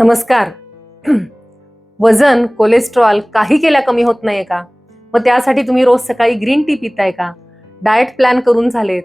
नमस्कार. वजन कोलेस्ट्रॉल काही केल्या कमी होत नाहीये का? मग त्यासाठी तुम्ही रोज सकाळी ग्रीन टी पिताय का? डाएट प्लॅन करून झालेत.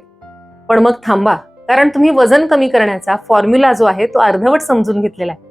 पण मग थांबा. कारण तुम्ही वजन कमी करण्याचा फॉर्म्युला जो आहे तो अर्धवट समजून घेतलेला आहे.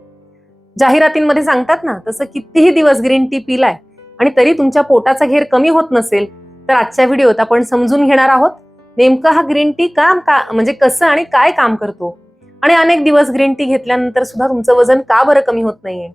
जाहिरातींमध्ये सांगतात ना तसं कितीही दिवस ग्रीन टी पिलाय आणि तरी तुमच्या पोटाचा घेर कमी होत नसेल तर आजच्या व्हिडिओत आपण समजून घेणार आहोत नेमकं हा ग्रीन टी काम का म्हणजे कसं आणि काय काम करतो? आणि अनेक दिवस ग्रीन टी घेतल्यानंतर सुद्धा तुमचं वजन का बरं कमी होत नाहीये?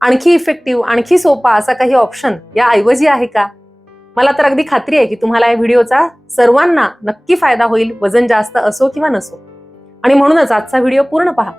आणखी इफेक्टिव्ह आणखी सोपा असा काही ऑप्शन या ऐवजी आहे का? मला तर अगदी खात्री आहे की तुम्हाला या व्हिडिओचा सर्वांना नक्की फायदा होईल वजन जास्त असो किंवा नसो. आणि म्हणूनच आजचा व्हिडिओ पूर्ण पहा.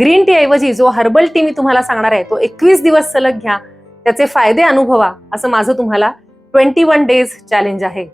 ग्रीन टी ऐवजी जो हर्बल टी मी तुम्हाला सांगणार आहे तो एकवीस दिवस सलग घ्या. त्याचे फायदे अनुभवा असं माझं तुम्हाला ट्वेंटी वन डेज चॅलेंज आहे.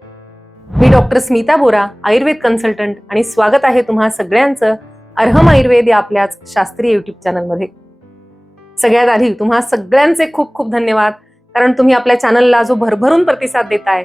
मी डॉक्टर स्मिता बोरा आयुर्वेद कन्सल्टंट आणि स्वागत आहे तुम्हा सगळ्यांचं. अर्हम आयुर्वेद या आपल्याच शास्त्रीय युट्यूब चॅनलमध्ये सगळ्यात आधी तुम्हा सगळ्यांचे खूप खूप धन्यवाद. कारण तुम्ही आपल्या चॅनलला जो भरभरून प्रतिसाद देताय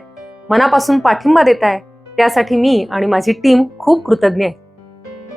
मनापासून पाठिंबा देताय त्यासाठी मी आणि माझी टीम खूप कृतज्ञ आहे.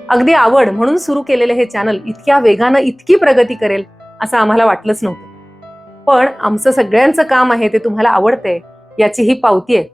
अगदी आवड म्हणून सुरू केलेले हे चॅनल इतक्या वेगानं इतकी प्रगती करेल असं आम्हाला वाटलंच नव्हतं. पण आमचं सगळ्यांचं काम आहे ते तुम्हाला आवडतंय याची ही पावती आहे.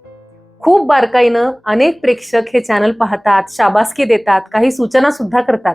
खूप बारकाईनं अनेक प्रेक्षक हे चॅनल पाहतात शाबासकी देतात काही सूचना सुद्धा करतात.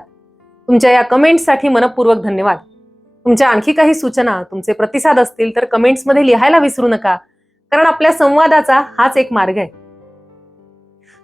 तुमच्या या कमेंट्ससाठी मनपूर्वक धन्यवाद. तुमच्या आणखी काही सूचना तुमचे प्रतिसाद असतील तर कमेंट्समध्ये लिहायला विसरू नका कारण आपल्या संवादाचा हाच एक मार्ग आहे.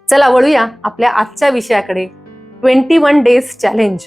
चला वळूया आपल्या आजच्या विषयाकडे. ट्वेंटी वन डेज चॅलेंज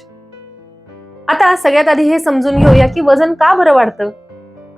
आता सगळ्यात आधी हे समजून घेऊया की वजन का बरं वाढतं?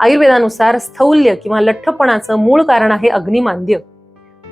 आयुर्वेदानुसार स्थौल्य किंवा लठ्ठपणाचं मूळ कारण आहे अग्निमांद्य.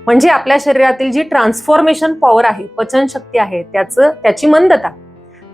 म्हणजे आपल्या शरीरातील जी ट्रान्सफॉर्मेशन पॉवर आहे पचनशक्ती आहे त्याचं त्याची मंदता.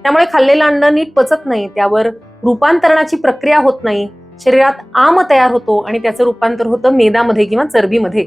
त्यामुळे खाल्लेलं अन्न नीट पचत नाही त्यावर रूपांतरणाची प्रक्रिया होत नाही शरीरात आम तयार होतो आणि त्याचं रूपांतर होतं मेदामध्ये किंवा चरबीमध्ये.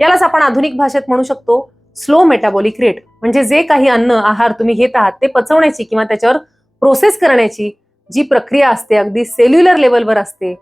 यालाच आपण आधुनिक भाषेत म्हणू शकतो स्लो मेटाबॉलिक रेट म्हणजे जे काही अन्न आहार तुम्ही घेत आहात ते पचवण्याची किंवा त्याच्यावर प्रोसेस करण्याची जी प्रक्रिया असते अगदी सेल्युलर लेवलवर असते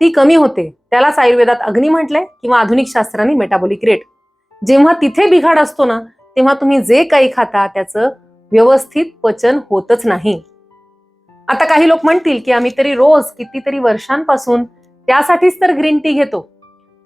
ती कमी होते. त्यालाच आयुर्वेदात अग्नी म्हटलंय किंवा आधुनिक शास्त्रांनी मेटाबॉलिक रेट जेव्हा तिथे बिघाड असतो ना तेव्हा तुम्ही जे काही खाता त्याचं व्यवस्थित पचन होतच नाही. आता काही लोक म्हणतील की आम्ही तरी रोज कितीतरी वर्षांपासून त्यासाठीच तर ग्रीन टी घेतो.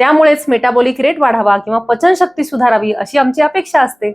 त्यामुळेच मेटाबॉलिक रेट वाढावा किंवा पचनशक्ती सुधारावी अशी आमची अपेक्षा असते.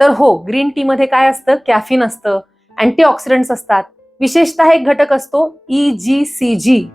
तर हो ग्रीन टी मध्ये काय असतं? कॅफिन असतं अँटीऑक्सिडंट्स असतात. विशेषतः एक घटक असतो ई जी सी जी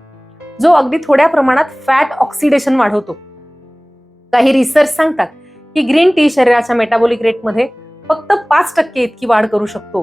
जो अगदी थोड्या प्रमाणात फॅट ऑक्सिडेशन वाढवतो. काही रिसर्च सांगतात की ग्रीन टी शरीराच्या मेटाबॉलिक रेटमध्ये फक्त पाच टक्के इतकी वाढ करू शकतो.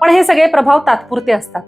पण हे सगळे प्रभाव तात्पुरते असतात.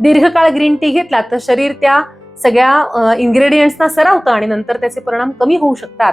दीर्घकाळ ग्रीन टी घेतला तर शरीर त्या सगळ्या इन्ग्रेडियंट्सना सरावतं आणि नंतर त्याचे परिणाम कमी होऊ शकतात.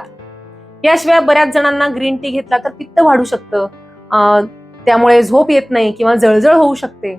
याशिवाय बऱ्याच जणांना ग्रीन टी घेतला तर पित्त वाढू शकतं. त्यामुळे झोप येत नाही किंवा जळजळ होऊ शकते.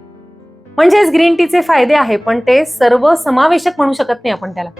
म्हणजेच ग्रीन टीचे फायदे आहे पण ते सर्व समावेशक म्हणू शकत नाही आपण त्याला.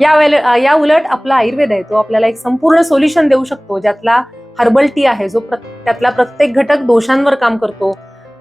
या वेळे या उलट आपला आयुर्वेद आहे तो आपल्याला एक संपूर्ण सोल्युशन देऊ शकतो ज्यातला हर्बल टी आहे जो प्र- त्यातला प्रत्येक घटक दोषांवर काम करतो.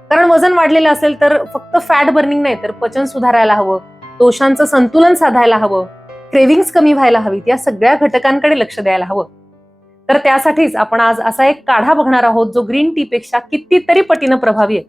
कारण वजन वाढलेलं असेल तर फक्त फॅट बर्निंग नाही तर पचन सुधारायला हवं दोषांचं संतुलन साधायला हवं क्रेविंग्स कमी व्हायला हवीत या सगळ्या घटकांकडे लक्ष द्यायला हवं. तर त्यासाठीच आपण आज असा एक काढा बघणार आहोत जो ग्रीन टी पेक्षा कितीतरी पटीनं प्रभावी आहे.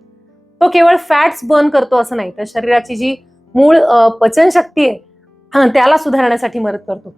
तो केवळ फॅट्स बर्न करतो असं नाही तर शरीराची जी मूळ पचनशक्ती आहे हा, त्याला सुधारण्यासाठी मदत करतो.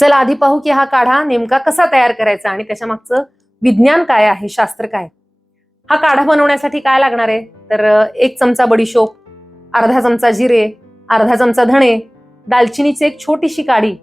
चला आधी पाहू की हा काढा नेमका कसा तयार करायचा आणि त्याच्या मागचं विज्ञान काय आहे शास्त्र काय? हा काढा बनवण्यासाठी काय लागणार आहे? तर एक चमचा बडीशोप अर्धा चमचा जिरे अर्धा चमचा धणे दालचिनीची एक छोटीशी काडी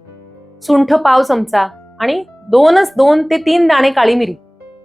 सुंठ पाव चमचा आणि दोनच दोन ते तीन दाणे काळी मिरी.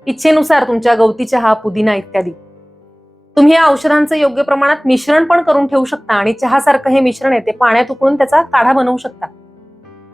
इच्छेनुसार तुमच्या गवती चहा पुदिना इत्यादी. तुम्ही या औषधांचं योग्य प्रमाणात मिश्रण पण करून ठेवू शकता आणि चहासारखं हे मिश्रण येते पाण्यात उकळून त्याचा काढा बनवू शकता.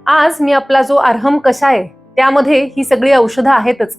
आज मी आपला जो अर्हम कशा आहे त्यामध्ये ही सगळी औषधं आहेतच.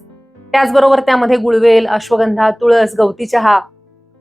त्याचबरोबर त्यामध्ये गुळवेल अश्वगंधा तुळस गवती चहा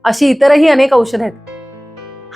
अशी इतरही अनेक औषधं आहेत.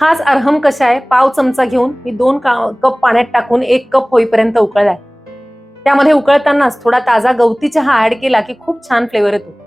हाच अर्हम आहे पाव चमचा घेऊन मी दोन का- कप पाण्यात टाकून एक कप होईपर्यंत उकळलाय. त्यामध्ये उकळतानाच थोडा ताजा गवती चहा ऍड केला की खूप छान फ्लेवर येतो.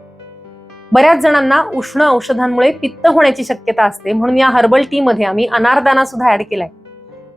बऱ्याच जणांना उष्ण औषधांमुळे पित्त होण्याची शक्यता असते. म्हणून या हर्बल टी मध्ये आम्ही अनारदाना सुद्धा ऍड केलाय.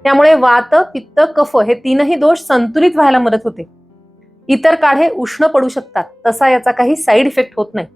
त्यामुळे वात पित्त कफ हे तीनही दोष संतुलित व्हायला मदत होते. इतर काढे उष्ण पडू शकतात. तसा याचा काही साईड इफेक्ट होत नाही.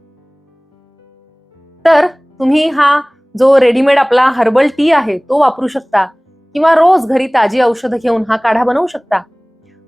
तर तुम्ही हा जो रेडीमेड आपला हर्बल टी आहे तो वापरू शकता किंवा रोज घरी ताजी औषधं घेऊन हा काढा बनवू शकता.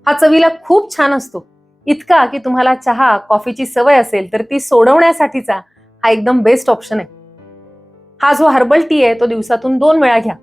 हा चवीला खूप छान असतो. इतका की तुम्हाला चहा कॉफीची सवय असेल तर ती सोडवण्यासाठीचा हा एकदम बेस्ट ऑप्शन आहे. हा जो हर्बल टी आहे तो दिवसातून दोन वेळा घ्या.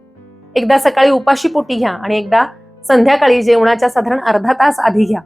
एकदा सकाळी उपाशी पोटी घ्या आणि एकदा संध्याकाळी जेवणाच्या साधारण अर्धा तास आधी घ्या.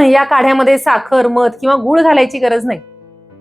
या काढ्यामध्ये साखर मध किंवा गुळ घालायची गरज नाही.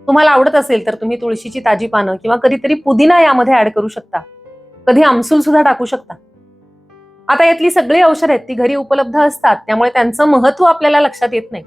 तुम्हाला आवडत असेल तर तुम्ही तुळशीची ताजी पानं किंवा कधीतरी पुदिना यामध्ये ऍड करू शकता. कधी आमसूल सुद्धा टाकू शकता. आता यातली सगळी औषधं आहेत ती घरी उपलब्ध असतात त्यामुळे त्यांचं महत्त्व आपल्याला लक्षात येत नाही.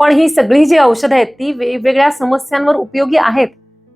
पण ही सगळी जी औषधं आहेत ती वेगवेगळ्या समस्यांवर उपयोगी आहेत.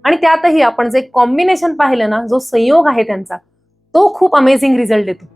आणि त्यातही आपण जे कॉम्बिनेशन पाहिलं ना जो संयोग आहे त्यांचा तो खूप अमेझिंग रिझल्ट देतो.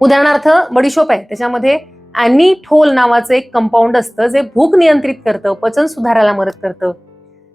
उदाहरणार्थ बडीशोप आहे त्याच्यामध्ये अॅनिठोल नावाचं एक कंपाऊंड असतं जे भूक नियंत्रित करतं पचन सुधारायला मदत करतं.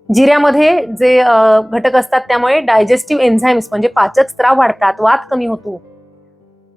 जिऱ्यामध्ये जे घटक असतात त्यामुळे डायजेस्टिव्ह एन्झाईम्स म्हणजे पाचक स्त्राव वाढतात वात कमी होतो.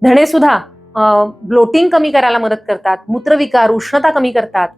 धणे सुद्धा ब्लोटिंग कमी करायला मदत करतात मूत्रविकार उष्णता कमी करतात.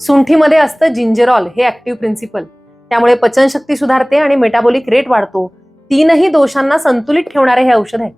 सुंठीमध्ये असतं जिंजरॉल हे ऍक्टिव्ह प्रिन्सिपल त्यामुळे पचनशक्ती सुधारते आणि मेटाबॉलिक रेट वाढतो. तीनही दोषांना संतुलित ठेवणारे हे औषध आहे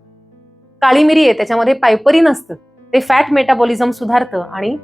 काळी मिरी आहे त्याच्यामध्ये पायपरीन असतं ते फॅट मेटाबॉलिझम सुधारतं आणि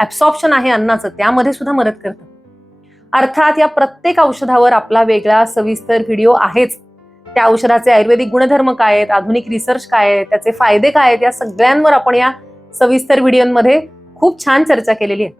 ऍब्सॉर्प्शन आहे अन्नाचं त्यामध्ये सुद्धा मदत करतं. अर्थात या प्रत्येक औषधावर आपला वेगळा सविस्तर व्हिडिओ आहेच. त्या औषधाचे आयुर्वेदिक गुणधर्म काय आहेत आधुनिक रिसर्च काय आहे त्याचे फायदे काय आहेत या सगळ्यांवर आपण या सविस्तर व्हिडिओमध्ये खूप छान चर्चा केलेली आहे.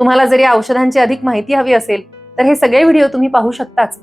तुम्हाला जर या औषधांची अधिक माहिती हवी असेल तर हे सगळे व्हिडिओ तुम्ही पाहू शकताच.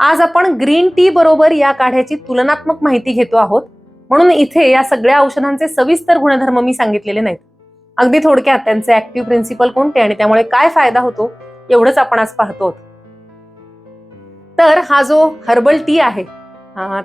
आज आपण ग्रीन टी बरोबर या काढ्याची तुलनात्मक माहिती घेतो आहोत. म्हणून इथे या सगळ्या औषधांचे सविस्तर गुणधर्म मी सांगितलेले नाहीत. अगदी थोडक्यात त्यांचे ऍक्टिव्ह प्रिन्सिपल कोणते आणि त्यामुळे काय फायदा होतो एवढंच आपण आज पाहतो तर हा जो हर्बल टी आहे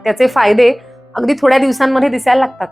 त्याचे फायदे अगदी थोड्या दिवसांमध्ये दिसायला लागतात.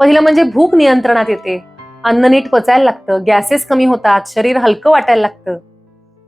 पहिलं म्हणजे भूक नियंत्रणात येते अन्न नीट पचायला लागतं गॅसेस कमी होतात शरीर हलकं वाटायला लागतं.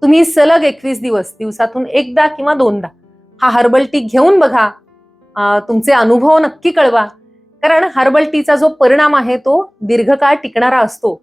तुम्ही सलग एकवीस दिवस दिवसातून एकदा किंवा दोनदा हा हर्बल टी घेऊन बघा. तुमचे अनुभव नक्की कळवा. कारण हर्बल टीचा जो परिणाम आहे तो दीर्घकाळ टिकणारा असतो.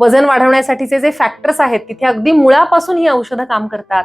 वजन वाढवण्यासाठीचे जे फॅक्टर्स आहेत तिथे अगदी मुळापासून ही औषधं काम करतात.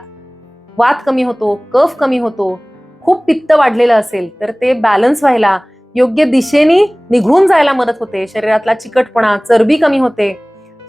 वात कमी होतो कफ कमी होतो खूप पित्त वाढलेलं असेल तर ते बॅलन्स व्हायला योग्य दिशेने निघून जायला मदत होते. शरीरातला चिकटपणा चरबी कमी होते.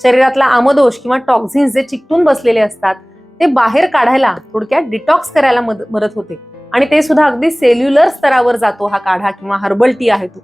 शरीरातला आमदोष किंवा टॉक्झिन्स जे चिकटून बसलेले असतात ते बाहेर काढायला थोडक्यात डिटॉक्स करायला मदत होते. आणि ते सुद्धा अगदी सेल्युलर स्तरावर जातो हा काढा किंवा हर्बल टी आहे तो.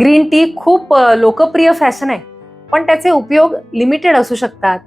ग्रीन टी खूप लोकप्रिय फॅशन आहे. पण त्याचे उपयोग लिमिटेड असू शकतात.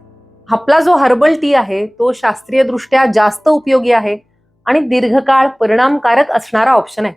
आपला जो हर्बल टी आहे तो शास्त्रीयदृष्ट्या जास्त उपयोगी आहे आणि दीर्घकाळ परिणामकारक असणारा ऑप्शन आहे.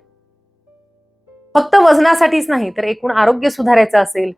फक्त वजनासाठीच नाही तर एकूण आरोग्य सुधारायचं असेल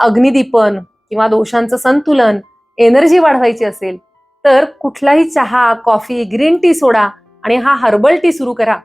अग्निदीपन किंवा दोषांचं संतुलन एनर्जी वाढवायची असेल तर कुठलाही चहा कॉफी ग्रीन टी सोडा आणि हा हर्बल टी सुरू करा.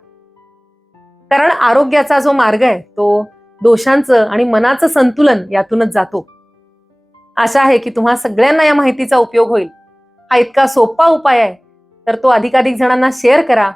कारण आरोग्याचा जो मार्ग आहे तो दोषांचं आणि मनाचं संतुलन यातूनच जातो. आशा आहे की तुम्हा सगळ्यांना या माहितीचा उपयोग होईल. हा इतका सोपा उपाय आहे. तर तो अधिकाधिक जणांना शेअर करा.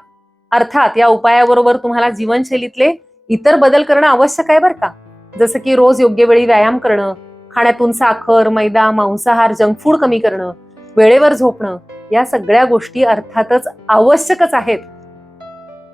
अर्थात या उपायाबरोबर तुम्हाला जीवनशैलीतले इतर बदल करणं आवश्यक आहे बरं का? जसं की रोज योग्य वेळी व्यायाम करणं खाण्यातून साखर मैदा मांसाहार जंक फूड कमी करणं वेळेवर झोपणं या सगळ्या गोष्टी अर्थातच आवश्यकच आहेत.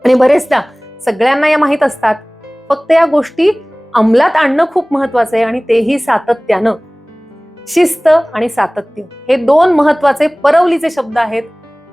आणि बरेचदा सगळ्यांना या माहीत असतात. फक्त या गोष्टी अंमलात आणणं खूप महत्वाचं आहे आणि तेही सातत्यानं. शिस्त आणि सातत्य. हे दोन महत्त्वाचे परवलीचे शब्द आहेत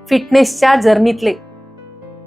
फिटनेसच्या जर्नीतले.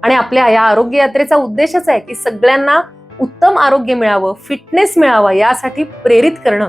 आणि आपल्या या आरोग्य यात्रेचा उद्देशच आहे की सगळ्यांना उत्तम आरोग्य मिळावं फिटनेस मिळावा यासाठी प्रेरित करणं.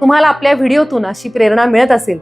तुम्हाला आपल्या व्हिडिओतून अशी प्रेरणा मिळत असेल.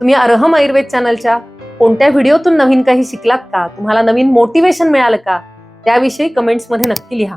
तुम्ही अर्हम आयुर्वेद चॅनलच्या कोणत्या व्हिडिओतून नवीन काही शिकलात का? तुम्हाला नवीन मोटिवेशन मिळालं का? त्याविषयी कमेंट्समध्ये नक्की लिहा.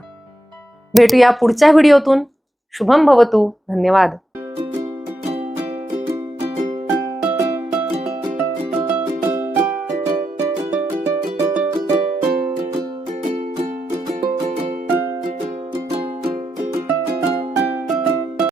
भेटूया पुढच्या व्हिडिओतून. शुभम भवतू. धन्यवाद.